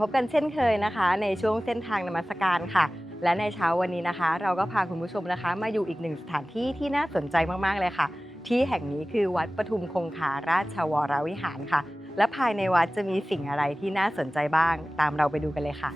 พบกันเช่นเคยนะคะ ในช่วงเส้นทางนมัสการค่ะ และในเช้าวันนี้นะคะ เราก็พาคุณผู้ชมนะคะ มาอยู่อีกหนึ่งสถานที่ที่น่าสนใจมากๆเลยค่ะ ที่แห่งนี้คือวัดปทุมคงคาราชวรวิหารค่ะ และภายในวัดจะมีสิ่งอะไรที่น่าสนใจบ้าง ตามเราไปดูกันเลยค่ะ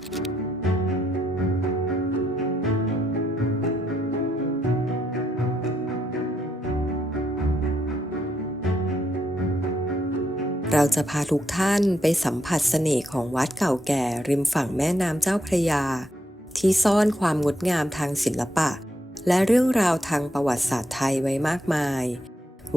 เราจะพาทุกท่านไปสัมผัสเสน่ห์ของวัดเก่าแก่ริมฝั่งแม่น้ำเจ้าพระยา ที่ซ่อนความงดงามทางศิลปะ และเรื่องราวทางประวัติศาสตร์ไทยไว้มากมาย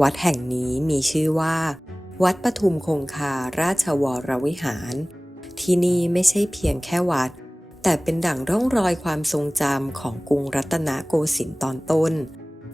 วัดแห่งนี้มีชื่อว่า วัดปทุมคงคาราชวรวิหาร ที่นี่ไม่ใช่เพียงแค่วัด แต่เป็นดั่งร่องรอยความทรงจำของกรุงรัตนโกสินทร์ตอนต้น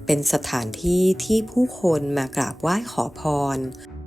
เป็นสถานที่ที่ผู้คนมากราบไหว้ขอพร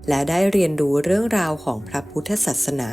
และได้เรียนรู้เรื่องราวของพระพุทธศาสนา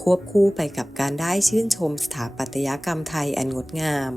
ควบคู่ไปกับการได้ชื่นชมสถาปัตยกรรมไทยอันงดงาม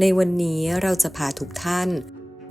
ในวันนี้เราจะพาทุกท่าน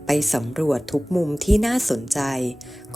ไปสำรวจทุกมุมที่น่าสนใจ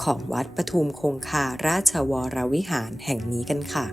ของวัดปทุมคงคาราชวรวิหารแห่งนี้กันค่ะ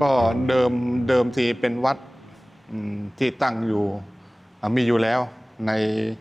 ก็เดิมเดิมทีเป็นวัดที่ตั้งอยู่ มีอยู่แล้วใน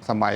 สมัย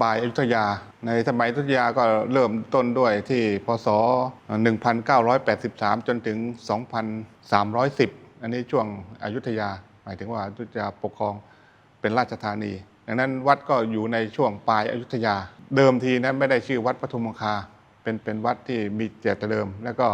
ปลายอยุธยา ในสมัยอยุธยาก็เริ่มต้นด้วยที่พศ 1983 จนถึง 2310 อันนี้ช่วงอยุธยา หมายถึงว่าอยุธยาปกครองเป็นราชธานี ดังนั้นวัดก็อยู่ในช่วงปลายอยุธยา เดิมทีนั้นไม่ได้ชื่อวัดปทุมคาเป็นเป็นวัดที่มีเจตเดิม แล้วก็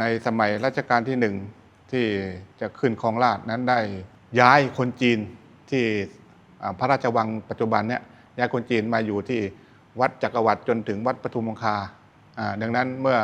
ในสมัยรัชกาลที่หนึ่งที่จะขึ้นครองราชนั้นได้ย้ายคนจีนที่ พระราชวังปัจจุบันเนี่ยย้ายคนจีนมาอยู่ที่วัดจักรวรรดิจนถึงวัดปทุมคงคาดังนั้นเมื่อ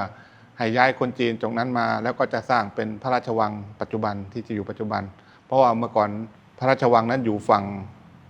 ให้ย้ายคนจีนตรงนั้นมา แล้วก็จะสร้างเป็นพระราชวังปัจจุบันที่จะอยู่ปัจจุบัน เพราะว่าเมื่อก่อนพระราชวังนั้นอยู่ฝั่ง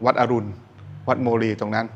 วัดอรุณ วัดโมรีตรงนั้น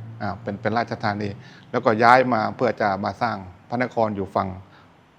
เป็นเป็นราชธานี แล้วก็ย้ายมาเพื่อจะมาสร้างพระนครอยู่ฝั่ง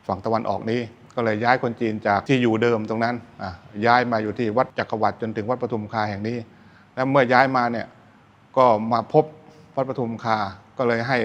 ฝั่งตะวันออกนี้ ก็เลยย้ายคนจีนจากที่อยู่เดิมตรงนั้นย้ายมาอยู่ที่วัดจักรวรรดิจนถึงวัดปทุมคาแห่งนี้ แล้วเมื่อย้ายมาเนี่ยก็มาพบวัดปทุมคา ก็เลยให้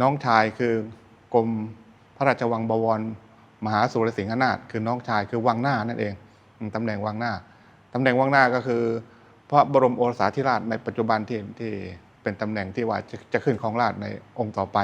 น้องชายคือกรมพระราชวังบวร มหาสุรสิงหนาถคือน้องชายคือวังหน้านั่นเองตำแหน่งวังหน้าตำแหน่งวังหน้าก็คือ พระบรมโอรสาธิราชในปัจจุบันที่ที่เป็นตำแหน่งที่ว่าจะจะขึ้นของราชในองค์ต่อไป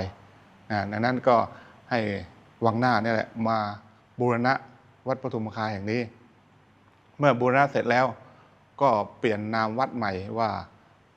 อ่าดังนั้นก็ให้วังหน้านี่แหละมาบูรณะวัดปทุมคาแห่งนี้ เมื่อบูรณะเสร็จแล้ว ก็เปลี่ยนนามวัดใหม่ว่า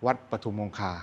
วัดปทุมคงคา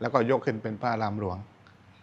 แล้วก็ยกขึ้นเป็นพระอารามหลวง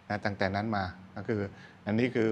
นะตั้งแต่นั้นมาก็คือ อันนี้คือ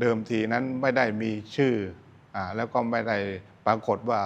เดิมทีนั้นไม่ได้มีชื่ออแล้วก็ไม่ได้ปรากฏว่า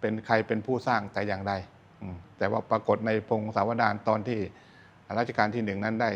เป็นใครเป็นผู้สร้างแต่อย่างใดแต่ว่าปรากฏในพงศาวดารตอนที่รัชกาลที่หนึ่งนั้นได้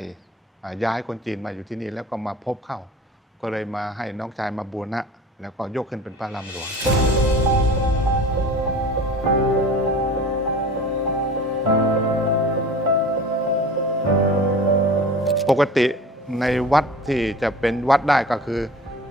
ย้ายคนจีนมาอยู่ที่นี่แล้วก็มาพบเข้า ก็เลยมาให้น้องชายมาบูรณะ แล้วก็ยกขึ้นเป็นพระรามหลวง ปกติในวัดที่จะเป็นวัดได้ก็คือ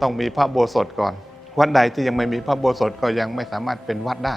ต้องมีพระโบสถก่อน วัดใดที่ยังไม่มีพระโบสถก็ยังไม่สามารถเป็นวัดได้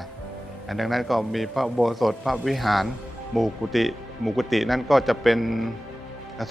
ดังนั้นก็มีพระโบสถพระวิหารหมู่กุฏิหมู่กุฏินั้นก็จะเป็น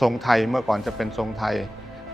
ทรงไทยเมื่อก่อนจะเป็นทรงไทย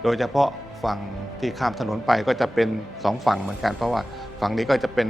โดยเฉพาะฝั่งที่ข้ามถนนไปก็จะเป็นสองฝั่งเหมือนกัน เพราะว่าฝั่งนี้ก็จะเป็น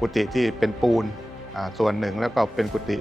กุฏิที่เป็นปูนส่วนหนึ่งแล้วก็เป็นกุฏิ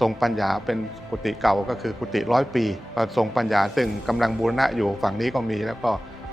ทรงปัญญาเป็นกุฏิเก่าก็คือกุฏิร้อยปีทรงปัญญาซึ่งกำลังบูรณะอยู่ฝั่งนี้ก็มี แล้วก็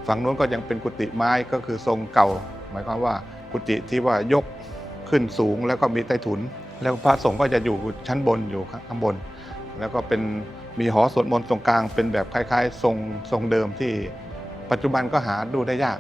ฝั่งนู้นก็ยังเป็นกุฏิไม้ก็คือทรงเก่า หมายความว่ากุฏิที่ว่ายกขึ้นสูงแล้วก็มีใต้ถุน แล้วพระสงฆ์ก็จะอยู่ชั้นบนอยู่ข้างบน แล้วก็เป็นมีหอสวดมนต์ตรงกลางเป็นแบบคล้ายๆ ทรงทรงเดิมที่ปัจจุบันก็หาดูได้ยาก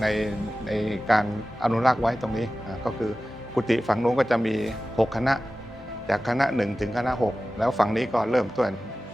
ในในการอนุรักษ์ไว้ตรงนี้ก็คือกุฏิฝั่งโน้นก็จะมี 6 คณะ จากคณะ 1 ถึงคณะ 6 แล้วฝั่งนี้ก็เริ่มต้น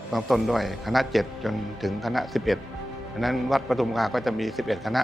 เริ่มต้นด้วยคณะ 7 จนถึงคณะ 11ดังนั้นวัดปทุมคาก็จะมี 11 คณะ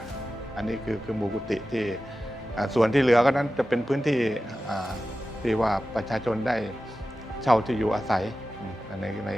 อันนี้คือคือหมู่กุฏิที่ส่วนที่เหลือก็นั้นจะเป็นพื้นที่ที่ว่าประชาชนได้เช่าที่อยู่อาศัยในใน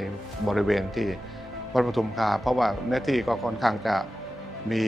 บริเวณที่วัดปทุมคา เพราะว่าเนื้อที่ก็ค่อนข้างจะมี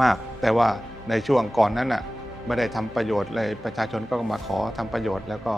มาก แต่ว่าในช่วงก่อนนั้นน่ะไม่ได้ทำประโยชน์เลยประชาชนก็มาขอทำประโยชน์แล้วก็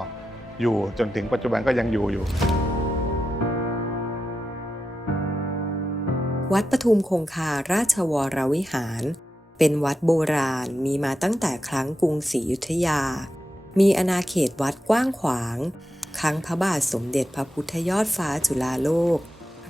อยู่จนถึงปัจจุบันก็ยังอยู่อยู่ วัดปทุมคงคาราชวรวิหาร เป็นวัดโบราณมีมาตั้งแต่ครั้งกรุงศรีอยุธยา มีอาณาเขตวัดกว้างขวาง ครั้งพระบาทสมเด็จพระพุทธยอดฟ้าจุฬาโลก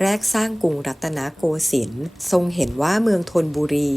แรกสร้างกรุงรัตนโกสินทร์ทรงเห็นว่าเมืองธนบุรี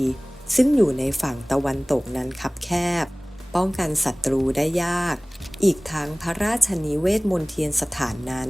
ซึ่งอยู่ในฝั่งตะวันตกนั้นคับแคบ ป้องกันศัตรูได้ยาก อีกทั้งพระราชนิเวศมนเทียนสถานนั้น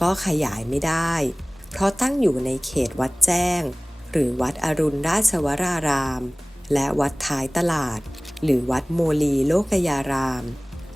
ก็ขยายไม่ได้ เพราะตั้งอยู่ในเขตวัดแจ้ง หรือวัดอรุณราชวราราม และวัดท้ายตลาด หรือวัดโมลีโลกยาราม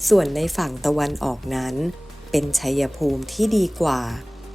ส่วนในฝั่งตะวันออกนั้น เป็นชัยภูมิที่ดีกว่า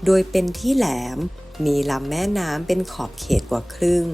โดยเป็นที่แหลมมีลำแม่น้ำเป็นขอบเขตกว่าครึ่ง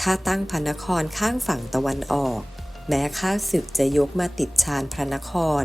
ถ้าตั้งพระนครข้างฝั่งตะวันออก แม้ข้าศึกจะยกมาติดชานพระนคร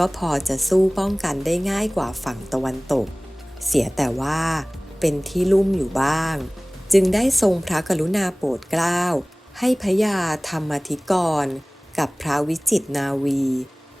ก็พอจะสู้ป้องกันได้ง่ายกว่าฝั่งตะวันตก เสียแต่ว่าเป็นที่ลุ่มอยู่บ้าง จึงได้ทรงพระกรุณาโปรดเกล้า ให้พระยาธรรมธิกร กับพระวิจิตรนาวี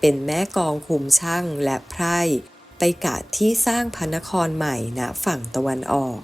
เป็นแม่กองคุมช่างและไพร่ ไปกะที่สร้างพระนครใหม่ณฝั่งตะวันออก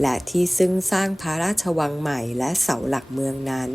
และที่ซึ่งสร้างพระราชวังใหม่และเสาหลักเมืองนั้น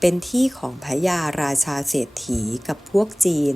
เป็นที่ของพระยาราชาเศรษฐีกับพวกจีน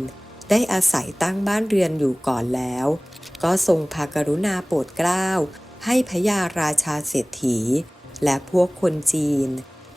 ได้อาศัยตั้งบ้านเรือนอยู่ก่อนแล้ว ก็ทรงพระกรุณาโปรดเกล้า ให้พระยาราชาเศรษฐี และพวกคนจีน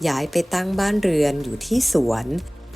ย้ายไปตั้งบ้านเรือนอยู่ที่สวน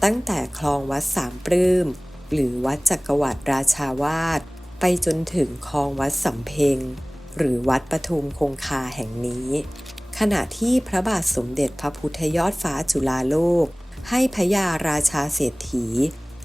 ตั้งแต่คลองวัดสามปลื้ม หรือวัดจักรวรรดิราชาวาสไปจนถึงคลองวัดสำเพ็ง หรือวัดปทุมคงคาแห่งนี้ ขณะที่พระบาทสมเด็จพระพุทธยอดฟ้าจุฬาโลก ให้พระยาราชาเศรษฐี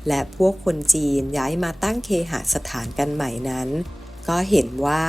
และพวกคนจีนย้ายมาตั้งเคหสถานกันใหม่นั้น ก็เห็นว่า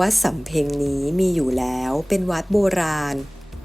วัดสำเพ็งนี้มีอยู่แล้วเป็นวัดโบราณ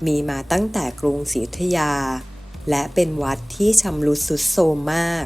มีมาตั้งแต่กรุงศรีอยุธยา และเป็นวัดที่ชำรุดสุดโทรมมาก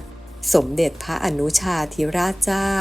สมเด็จพระอนุชาธิราชเจ้า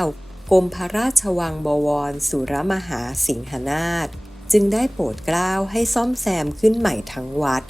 กรมพระราชวังบวรสุรมหาสิงหนาถจึงได้โปรดเกล้าให้ซ่อมแซมขึ้นใหม่ทั้งวัด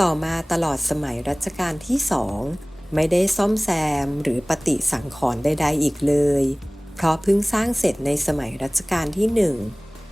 ต่อมาตลอดสมัยรัชกาลที่สอง ไม่ได้ซ่อมแซมหรือปฏิสังขรณ์ใดๆอีกเลย เพราะเพิ่งสร้างเสร็จในสมัยรัชกาลที่หนึ่ง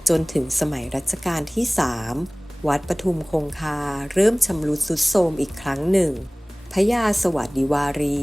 จนถึงสมัยรัชกาลที่สามวัดปทุมคงคาเริ่มชำรุดสุดโทรมอีกครั้งหนึ่ง พระยาสวัสดิวารี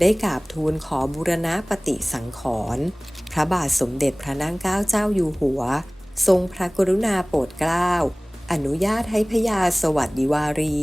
ได้กราบทูลขอบูรณะปฏิสังขรณ์พระบาทสมเด็จพระนางเกล้าเจ้าอยู่หัว ทรงพระกรุณาโปรดเกล้า อนุญาตให้พระยาสวัสดิวารี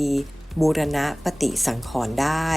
บูรณะปฏิสังขรณ์ได้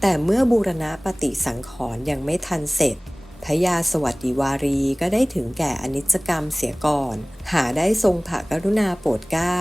แต่เมื่อบูรณะปฏิสังขรณ์ยังไม่ทันเสร็จ พระยาสวัสดิวารีก็ได้ถึงแก่อนิจกรรมเสียก่อน หาได้ทรงพระกรุณาโปรดเกล้า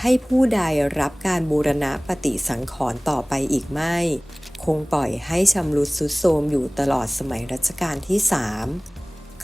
ให้ผู้ใดรับการบูรณะปฏิสังขรณ์ต่อไปอีกไม่ คงปล่อยให้ชำรุดสุดโทรมอยู่ตลอดสมัยรัชกาลที่สาม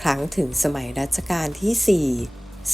ครั้งถึงสมัยรัชกาลที่สี่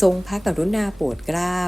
ทรงพระกรุณาโปรดเกล้า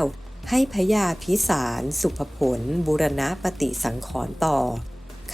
ให้พระยาพิสารสุภผลบูรณะปฏิสังขรณ์ต่อ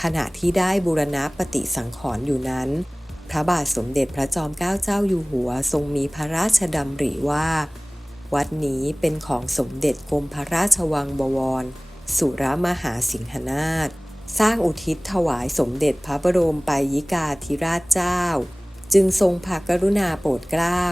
ขณะที่ได้บูรณะปฏิสังขรณ์อยู่นั้น พระบาทสมเด็จพระจอมเกล้าเจ้าอยู่หัวทรงมีพระราชดำริว่า วัดนี้เป็นของสมเด็จกรมพระราชวังบวร สุรมหาสิงหนาถสร้างอุทิศถวายสมเด็จพระบรมไปยิกาธิราชเจ้า จึงทรงพระกรุณาโปรดเกล้า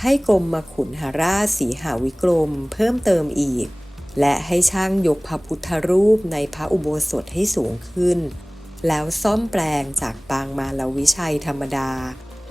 ให้กรมมขุนหราชสีหาวิกรมเพิ่มเติมอีก และให้ช่างยกพระพุทธรูปในพระอุโบสถให้สูงขึ้น แล้วซ่อมแปลงจากปางมาลวิชัยธรรมดา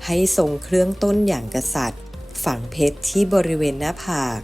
ให้ทรงเครื่องต้นอย่างกษัตริย์ ฝังเพชรที่บริเวณหน้าผาก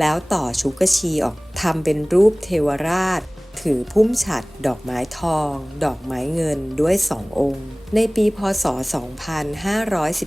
แล้วต่อชุกชีออกทำเป็นรูปเทวราช ถือพุ่มฉัดดอกไม้ทอง ดอกไม้เงินด้วยสององค์ ในปีพศ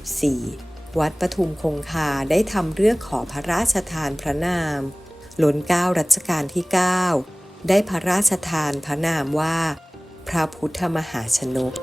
2514 วัดปทุมคงคาได้ทำเรื่องขอพระราชทานพระนามล้นเก้ารัชกาลที่ 9 ได้พระราชทานพระนามว่า พระพุทธมหาชนก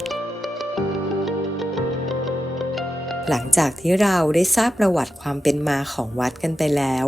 หลังจากที่เราได้ทราบประวัติความเป็นมาของวัดกันไปแล้ว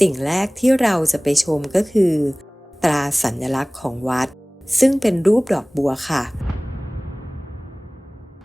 สิ่งแรกที่เราจะไปชมก็คือ ตราสัญลักษณ์ของวัด ซึ่งเป็นรูปดอกบัวค่ะ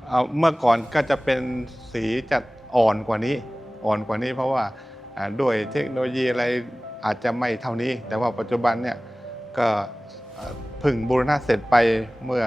เอาเมื่อก่อนก็จะเป็นสีจะอ่อนกว่านี้ อ่อนกว่านี้เพราะว่าด้วยเทคโนโลยีอะไรอาจจะไม่เท่านี้ แต่ว่าปัจจุบันเนี่ยก็ พึ่งบูรณะเสร็จไปเมื่อ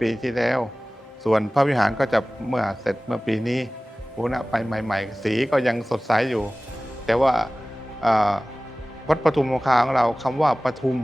ปีที่แล้ว ส่วนพระวิหารก็จะเมื่อเสร็จเมื่อปีนี้บูรณะไปใหม่ ๆ สีก็ยังสดใสอยู่ แต่ว่าวัดปทุมคงคาของเราคำว่าปทุม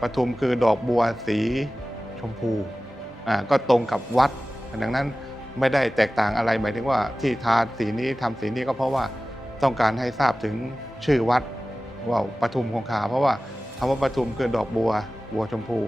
ปทุมคือดอกบัวสีชมพูก็ตรงกับวัด ดังนั้นไม่ได้แตกต่างอะไรหมายถึงว่าที่ทาสีนี้ทำสีนี้ก็เพราะว่าต้องการให้ทราบถึงชื่อวัดว่าปทุมคงคา เพราะว่าคำว่าปทุมคือดอกบัว บัวชมพู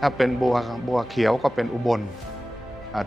ถ้าเป็นบัวบัวเขียวก็เป็นอุบล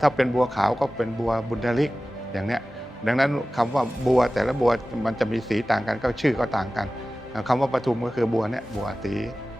ถ้าเป็นบัวขาวก็เป็นบัวบุญดลิกอย่างเนี้ยดังนั้นคำว่าบัวแต่ละบัวมันจะมีสีต่างกันก็ชื่อก็ต่างกันอ่าคำว่าปทุมก็คือบัวเนี่ยบัวสี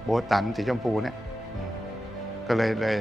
โบวตันสีชมพูเนี่ยก็เลยเลย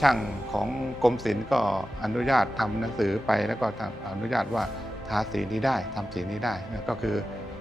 ช่างของกรมศิลป์ก็อนุญาตทำหนังสือไปแล้วก็อนุญาตว่าทาสีนี้ได้ทำสีนี้ได้ก็คือ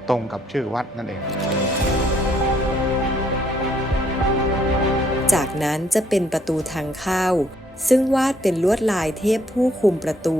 ตรงกับชื่อวัดนั่นเอง จากนั้นจะเป็นประตูทางเข้า ซึ่งวาดเป็นลวดลายเทพผู้คุมประตู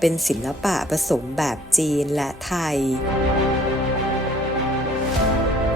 เป็นศิลปะผสมแบบจีนและไทย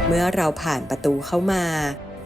เมื่อเราผ่านประตูเข้ามา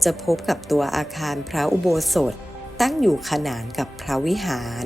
จะพบกับตัวอาคารพระอุโบสถ ตั้งอยู่ขนานกับพระวิหาร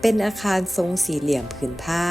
เป็นอาคารทรงสี่เหลี่ยมผืนผ้า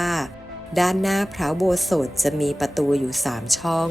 ด้านหน้าพระอุโบสถจะมีประตูอยู่สามช่อง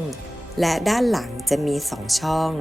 และด้านหลังจะมีสองช่อง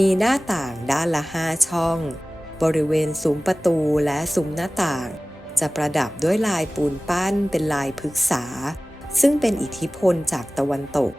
มีหน้าต่างด้านละห้าช่อง บริเวณซุ้มประตูและซุ้มหน้าต่าง จะประดับด้วยลายปูนปั้นเป็นลายพฤกษา ซึ่งเป็นอิทธิพลจากตะวันตก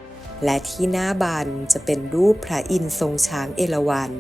และที่หน้าบานจะเป็นรูปพระอินทร์ทรงช้างเอราวัณ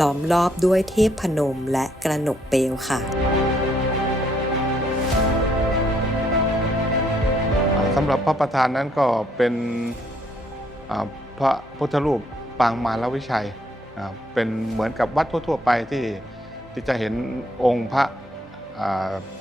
ล้อมรอบด้วยเทพพนมและกระหนกเปลวค่ะสำหรับพระประธานนั้นก็เป็นพระพุทธรูปปางมารวิชัย เป็นเหมือนกับวัดทั่ว ๆ ไปที่ที่จะเห็นองค์พระ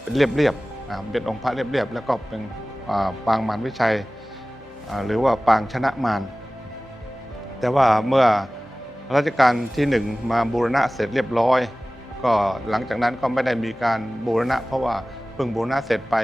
เป็นเรียบๆเป็นองค์พระเรียบๆแล้วก็เป็นปางมารวิชัยหรือว่าปางชนะมารแต่ว่าเมื่อรัชกาลที่หนึ่งมาบูรณะเสร็จเรียบร้อย ก็หลังจากนั้นก็ไม่ได้มีการบูรณะ เพราะว่าเพิ่งบูรณะเสร็จไป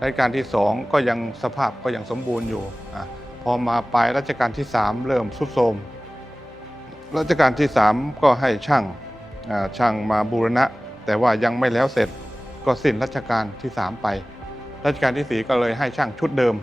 รัชกาลที่สองก็ยังสภาพก็ยังสมบูรณ์อยู่ พอมาปลายรัชกาลที่สามเริ่มสุดโทรม รัชกาลที่สามก็ให้ช่างช่างมาบูรณะ แต่ว่ายังไม่แล้วเสร็จก็สิ้นรัชกาลที่สามไป รัชกาลที่สี่ก็เลยให้ช่างชุดเดิม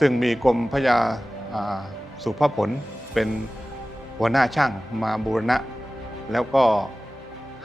ซึ่งมีกรมพระยาอ่าสุภผลเป็นหัวหน้าช่างมาบูรณะ แล้วก็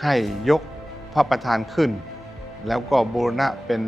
ให้ยกพระประธานขึ้น แล้วก็บูรณะเป็น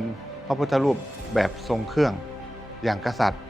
พระพุทธรูปแบบทรงเครื่องอย่างกษัตริย์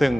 ซึ่ง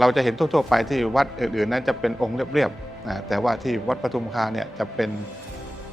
เราจะเห็นทั่วๆไปที่วัดอื่นๆนั้นจะเป็นองค์เรียบๆแต่ว่าที่วัดปทุมคาเนี่ยจะเป็น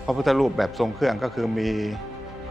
พระพุทธรูปแบบทรงเครื่องก็คือมี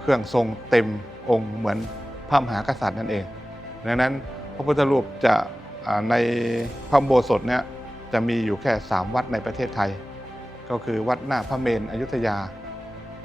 เครื่องทรงเต็มองค์เหมือนพระมหากษัตริย์นั่นเอง ดังนั้นพระพุทธรูปจะในพระโบสถเนี่ยจะมีอยู่แค่ 3 วัดในประเทศไทย ก็คือวัดหน้าพระเมนอยุธยา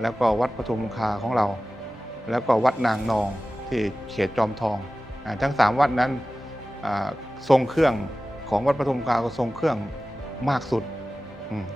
แล้วก็วัดปทุมคาของเรา แล้วก็วัดนางนองที่เขตจอมทองทั้ง 3 วัดนั้น ทรงเครื่องของวัดปทุมคาก็ทรงเครื่องมากสุด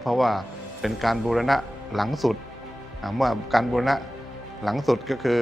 เพราะว่าเป็นการบูรณะหลังสุด เมื่อการบูรณะหลังสุดก็คือ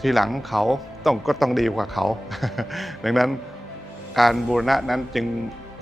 ทีหลังเขาต้องก็ต้องดีกว่าเขา ดังนั้นการบูรณะนั้นจึง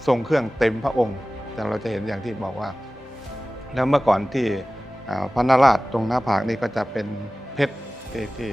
ทรงเครื่องเต็มพระองค์ แต่เราจะเห็นอย่างที่บอกว่า แล้วเมื่อก่อนที่พระนราชตรงหน้าผากนี่ก็จะเป็นเพชรที่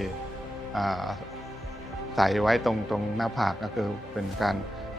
ใส่ไว้ตรงตรงหน้าผากก็คือเป็นการ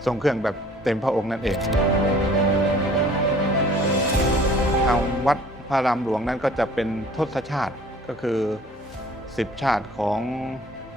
ทรงเครื่องแบบเต็มพระองค์นั่นเองทางวัดพระรามหลวงนั้นก็จะเป็นทศชาติก็คือ10ชาติของ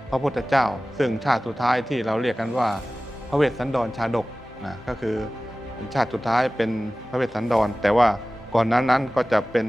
พระพุทธเจ้า ซึ่งชาติสุดท้ายที่เราเรียกกันว่า พระเวสสันดรชาดกนะก็คือชาติสุดท้ายเป็นพระเวสสันดร แต่ว่าก่อนนั้นนั้นก็จะเป็น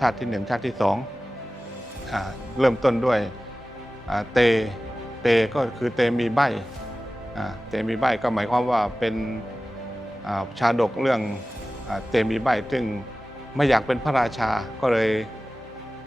ชาติที่หนึ่งชาติที่สองอเริ่มต้นด้วยเตเตก็คือเตมีใบ เตมีใบก็หมายความว่าเป็นชาดกเรื่องเตมีใบซึ่งไม่อยากเป็นพระราชาก็เลย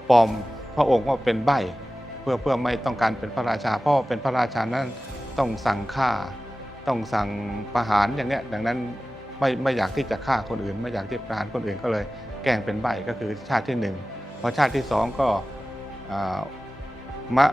ปลอมพระองค์ว่าเป็นใบเพื่อเพื่อไม่ต้องการเป็นพระราชา เพราะเป็นพระราชานั้นต้องสั่งฆ่า ต้องสั่งประหารอย่างเนี้ยดังนั้นไม่ไม่อยากที่จะฆ่าคนอื่น ไม่อยากที่ประหารคนอื่นก็เลยแกล้งเป็นใบก็คือชาติที่หนึ่งพอชาติที่สองก็มะ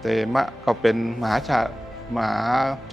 เตมะก็เป็นมหาชา หมา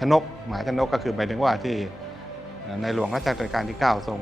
ชนก หมาชนกก็คือหมายถึงว่าที่ในหลวงรัชกาลที่ 9 ทรง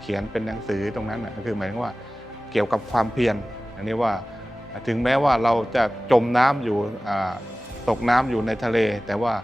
เขียนเป็นหนังสือตรงนั้นน่ะก็คือหมายถึงว่าเกี่ยวกับความเพียรอันนี้ว่าถึงแม้ว่าเราจะจมน้ำอยู่ตกน้ำอยู่ในทะเล แต่ว่า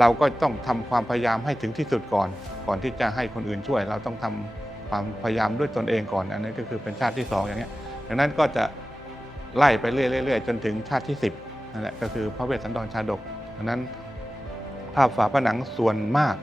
เราก็ต้องทำความพยายามให้ถึงที่สุดก่อน ก่อนที่จะให้คนอื่นช่วย เราต้องทำความพยายามด้วยตนเองก่อน อันนี้ก็คือเป็นชาติที่สองอย่างเงี้ยดังนั้นก็จะไล่ไปเรื่อยๆจนถึงชาติที่ 10นั่นแหละก็คือพระเวสสันดรชาดก ดังนั้นภาพฝาผนังส่วนมาก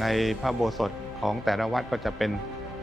ในพระโบสถของแต่ละวัดก็จะเป็น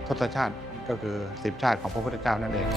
ทศชาติก็คือสิบชาติของพระพุทธเจ้านั่นเอง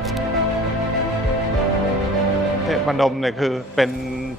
เทพนมเนี่ยคือเป็น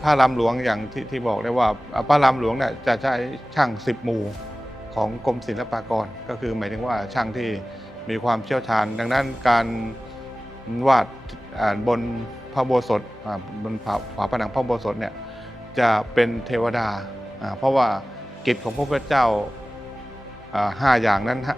พระรามหลวงอย่างที่ที่บอกได้ว่าพระรามหลวงเนี่ยจะใช้ช่างสิบหมู่ของกรมศิลปากร ก็คือหมายถึงว่าช่างที่มีความเชี่ยวชาญ ดังนั้นการวาดบนพระโบสถบนฝาฝาผนังพระโบสถเนี่ย จะเป็นเทวดา เพราะว่ากิจของพระพุทธเจ้าห้าอย่างนั้นฮะ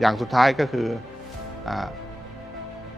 อย่างสุดท้ายก็คืออ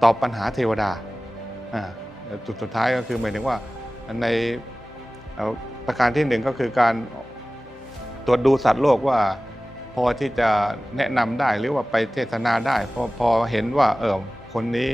ตอบปัญหาเทวดาจุดสุดท้ายก็คือหมายถึงว่าในประการที่หนึ่งก็คือการตรวจดูสัตว์โลกว่าพอที่จะแนะนำได้หรือว่าไปเทศนาได้พอพอเห็นว่าเออคนนี้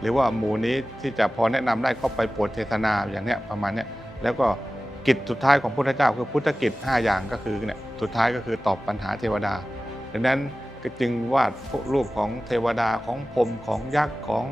หรือว่าหมู่นี้ที่จะพอแนะนำได้ก็ไปโปรดเทศนาอย่างเนี้ยประมาณเนี้ยแล้วก็ กิจสุดท้ายของพุทธเจ้าคือพุทธกิจ 5 อย่างก็คือเนี่ยสุดท้ายก็คือตอบปัญหาเทวดาดังนั้นก็จึงวาดรูปของเทวดาของพรมของยักษ์ของ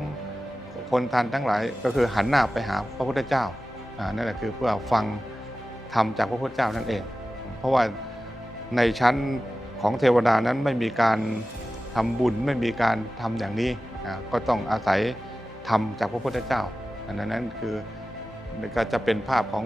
คนทันทั้งหลายก็คือหันหน้าไปหาพระพุทธเจ้านั่นแหละคือเพื่อฟังธรรมจากพระพุทธเจ้านั่นเอง เพราะว่าในชั้นของเทวดานั้นไม่มีการทำบุญไม่มีการทำอย่างนี้ก็ต้องอาศัยธรรมจากพระพุทธเจ้าอันนั้นคือก็จะเป็นภาพของ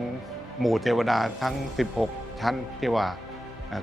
หมู่เทวดาทั้ง 16 ชั้นที่ว่า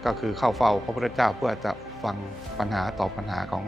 ก็คือเข้าเฝ้าพระพุทธเจ้าเพื่อจะฟังปัญหาตอบปัญหาของ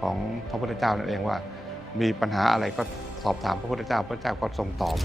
ของพระพุทธเจ้านั่นเองว่า มีปัญหาอะไรก็สอบถามพระพุทธเจ้า พระเจ้าก็ทรงตอบ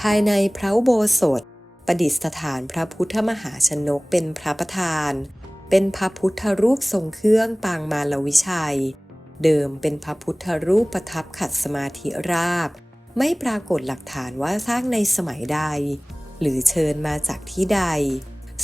ภายในพระอุโบสถประดิษฐานพระพุทธมหาชนกเป็นพระประธาน เป็นพระพุทธรูปทรงเครื่องปางมาลวิชัย เดิมเป็นพระพุทธรูปประทับขัดสมาธิราบ ไม่ปรากฏหลักฐานว่าสร้างในสมัยใด หรือเชิญมาจากที่ใด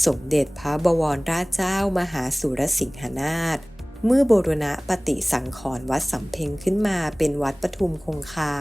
สมเด็จพระบวรราชเจ้ามหาสุรสิงหนาถเมื่อบรณะปฏิสังขรณ์วัดสำเพ็งขึ้นมาเป็นวัดปทุมคงคา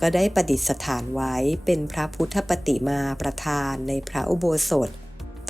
ก็ได้ประดิษฐานไว้เป็นพระพุทธปฏิมาประธานในพระอุโบสถ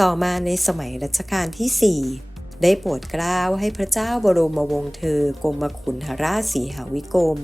ต่อมาในสมัยรัชกาลที่ 4 ได้โปรดเกล้าให้พระเจ้าบรมวงศ์เธอกรมขุนหราชสีหาวิกรม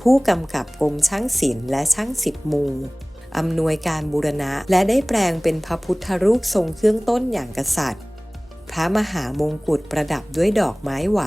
ผู้กำกับกรมช่างศิลป์และช่างสิบมูอำนวยการบูรณะและได้แปลงเป็นพระพุทธรูปทรงเครื่องต้นอย่างกษัตริย์ พระมหามงกุฎประดับด้วยดอกไม้ไหว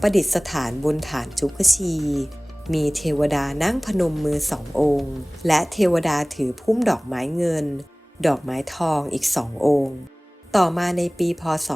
ประดิษฐานบนฐานจุกชี มีเทวดานั่งพนมมือสององค์ และเทวดาถือพุ่มดอกไม้เงิน ดอกไม้ทองอีกสององค์ ต่อมาในปีพศ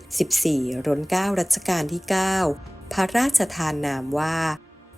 2514ร้นเก้ารัชกาลที่ 9 พระราชทานนามว่า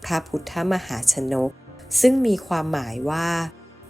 พระพุทธมหาชนก ซึ่งมีความหมายว่า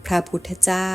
พระพุทธเจ้า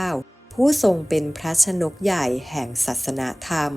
ผู้ทรงเป็นพระชนกใหญ่แห่งศาสนาธรรม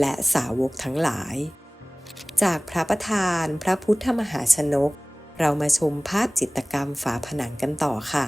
และสาวกทั้งหลาย จากพระประธานพระพุทธมหาชนก เรามาชมภาพจิตรกรรมฝาผนังกันต่อค่ะ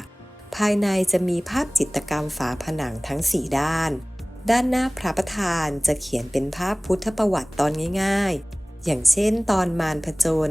ภายในจะมีภาพจิตรกรรมฝาผนังทั้ง 4 ด้าน ด้านหน้าพระประธานจะเขียนเป็นภาพพุทธประวัติตอนง่ายๆ อย่างเช่นตอนมารผจญ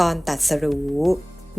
ตอนตัดสรู้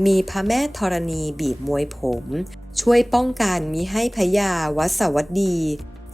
มีพระแม่ธรณีบีบมวยผม ช่วยป้องกันมิให้พญาวัสวัสดี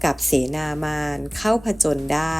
กับเสนามารเข้าผจญได้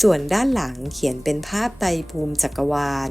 ส่วนด้านหลังเขียนเป็นภาพไตรภูมิจักรวาล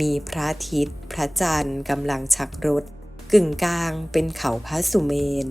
มีพระอาทิตย์ พระจันทร์กำลังชักรถ กึ่งกลางเป็นเขาพระสุเมน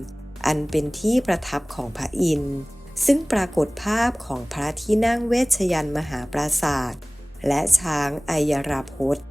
อันเป็นที่ประทับของพระอินทร์ ซึ่งปรากฏภาพของพระที่นั่งเวชยันมหาปราศาสตร์และช้างไอยราพจน์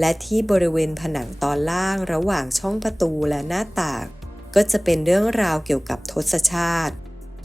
และที่บริเวณผนังตอนล่างระหว่างช่องประตูและหน้าต่าง ก็จะเป็นเรื่องราวเกี่ยวกับทศชาติ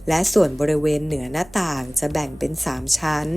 และส่วนบริเวณเหนือหน้าต่างจะแบ่งเป็นสามชั้น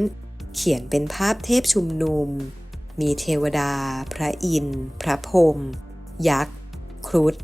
เขียนเป็นภาพเทพชุมนุม มีเทวดา พระอินทร์ พระพรหมยักษ์ ครุฑ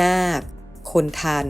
นาค คนทัน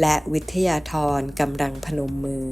และวิทยาธรกำลังพนมมือ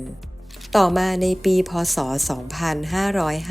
ต่อมาในปีพศ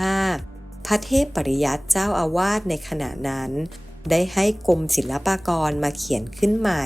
2505 พระเทพปริยัติเจ้าอาวาสในขณะนั้น ได้ให้กรมศิลปากรมาเขียนขึ้นใหม่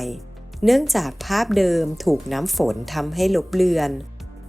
เนื่องจากภาพเดิมถูกน้ำฝนทำให้ลบเลือน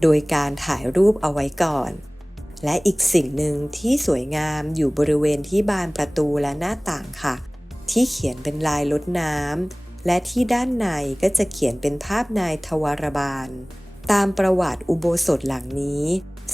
โดยการถ่ายรูปเอาไว้ก่อน และอีกสิ่งหนึ่งที่สวยงามอยู่บริเวณที่บานประตูและหน้าต่างค่ะ ที่เขียนเป็นลายลดน้ำ และที่ด้านในก็จะเขียนเป็นภาพนายทวารบาล ตามประวัติอุโบสถหลังนี้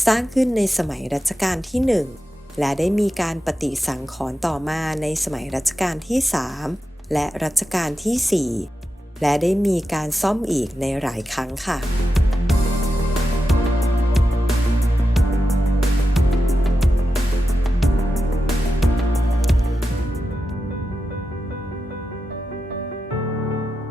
สร้างขึ้นในสมัยรัชกาลที่หนึ่งและได้มีการปฏิสังขรณ์ต่อมาในสมัยรัชกาลที่ 3 และรัชกาลที่ 4 และได้มีการซ่อมอีกในหลายครั้งค่ะ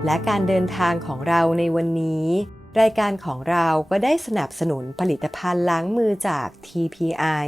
และการเดินทางของเราในวันนี้ รายการของเราก็ได้สนับสนุนผลิตภัณฑ์ล้างมือจาก TPI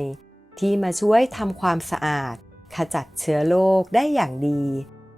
ที่มาช่วยทำความสะอาด ขจัดเชื้อโรคได้อย่างดี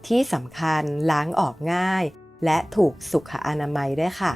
ที่สำคัญล้างออกง่าย และถูกสุขอนามัยด้วยค่ะ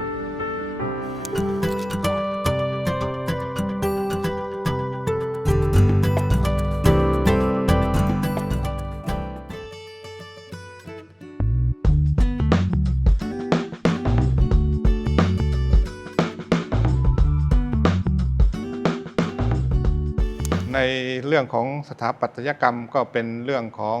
เรื่องของสถาปัตยกรรมก็เป็นเรื่องของ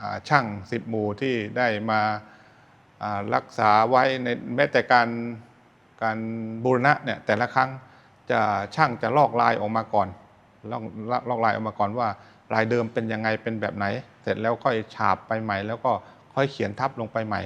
อช่างสิบหมู่ที่ได้มารักษาไว้ในแม้แต่การการบูรณะเนี่ยแต่ละครั้งจะช่างจะลอกลายออกมาก่อนลอกลอกลอกลายออกมาก่อนว่าลายเดิมเป็นยังไงเป็นแบบไหน เสร็จแล้วค่อยฉาบไปใหม่ แล้วก็ค่อยเขียนทับลงไปใหม่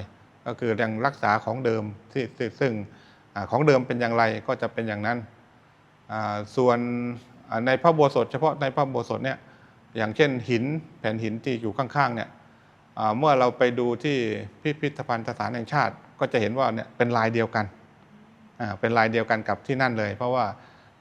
ก็คือยังรักษาของเดิมที่ซึ่งของเดิมเป็นอย่างไรก็จะเป็นอย่างนั้นส่วน ในพระโบสถเฉพาะในพระโบสถเนี่ยอย่างเช่นหินแผ่นหินที่อยู่ข้างๆเนี่ยเมื่อเราไปดูที่พิพิธภัณฑ์สถานแห่งชาติ ก็จะเห็นว่าเนี่ยเป็นลายเดียวกันเป็นลายเดียวกันกับที่นั่นเลย เพราะว่า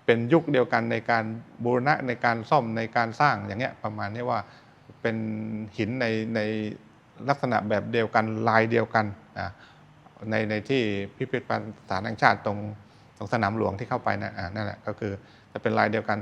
เป็นยุคเดียวกันในการบูรณะในการซ่อมในการสร้างอย่างเงี้ยประมาณนี้ว่าเป็นหินในในลักษณะแบบเดียวกันลายเดียวกันในในที่พิพิธภัณฑ์สถานแห่งชาติตรง ตรงสนามหลวงที่เข้าไปนะนั่นแหละก็คือจะเป็นลายเดียวกัน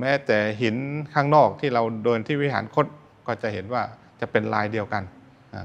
แม้แต่หินข้างนอกที่เราเดินที่วิหารคดก็จะเห็นว่าจะเป็นลายเดียวกัน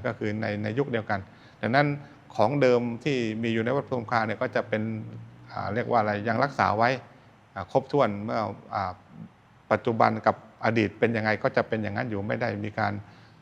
ก็คือในในยุคเดียวกันดังนั้นของเดิมที่มีอยู่ในวัดพระธมคาเนี่ยก็จะเป็นเรียกว่าอะไรยังรักษาไว้ครบถ้วนเมื่ออาปัจจุบันกับอดีตเป็นยังไงก็จะเป็นอย่างนั้นอยู่ไม่ได้มีการ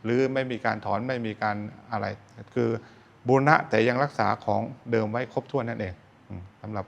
หรือไม่มีการถอนไม่มีการอะไร คือบูรณะแต่ยังรักษาของเดิมไว้ครบถ้วนนั่นเองสำหรับ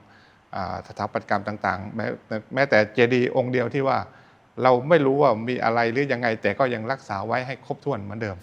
สถาปัตยกรรมต่างๆ แม้แม้แต่เจดีย์องค์เดียวที่ว่า เราไม่รู้ว่ามีอะไรหรือยังไง แต่ก็ยังรักษาไว้ให้ครบถ้วนเหมือนเดิม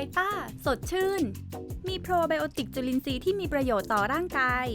ไวต้า สดชื่น มีโปรไบโอติกจุลินทรีย์ที่มีประโยชน์ต่อร่างกาย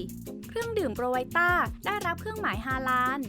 เครื่องดื่มโปรไวต้าได้รับเครื่องหมายฮาลาน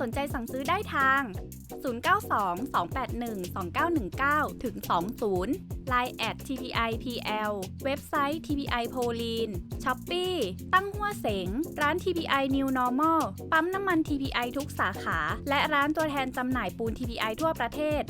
สนใจสั่งซื้อได้ทาง 092-281-2919 ถึง 20 Line at tpipl เว็บไซต์ tpi p o l i n Shopee ตั้งหัวเสง ร้าน tpi new normal ปั๊มน้ำมัน tpi ทุกสาขา และร้านตัวแทนจำหน่ายปูน tpi ทั่วประเทศ